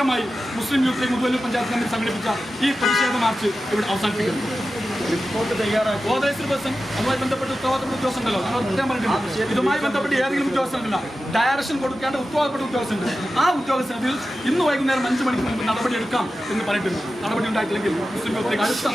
ഔപചാരികമായി Muslim youth league Muthuvallur panchayat committee സംഘടിപ്പിച്ച ഈ പ്രതിഷേധ മാർച്ച് ഇവിടെ അവസാനിപ്പിക്കുന്നു. ബസ്സും അതുമായി ബന്ധപ്പെട്ട് ഉത്തരവാദിത്തപ്പെട്ട പറഞ്ഞിട്ടുണ്ട് ഇതുമായി ബന്ധപ്പെട്ട് ഏതെങ്കിലും ഉദ്യോഗസ്ഥനല്ല ഡയറക്ഷൻ കൊടുക്കേണ്ട ഉത്തരവാദിത്തപ്പെട്ട ഉദ്യോഗസ്ഥനുണ്ട് ആ ഉദ്യോഗസ്ഥനത്തിൽ ഇന്ന് വൈകുന്നേരം അഞ്ച് മണിക്ക് മുമ്പ് നടപടി എടുക്കാം എന്ന് പറഞ്ഞിട്ടുണ്ട്. നടപടി ഉണ്ടായിട്ടില്ലെങ്കിൽ മുസ്ലിം യൂത്ത് ലീഗ് അടുത്ത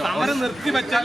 സമരം നിർത്തിവെച്ചാൽ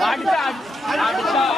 அடுத்த அடுத்த அடுத்த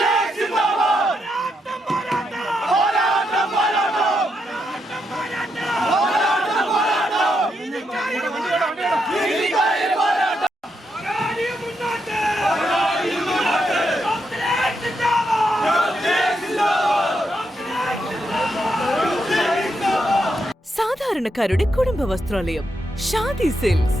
സാധാരണക്കാരുടെ കുടുംബ വസ്ത്രാലയം ഷാദി സിൽക്സ്.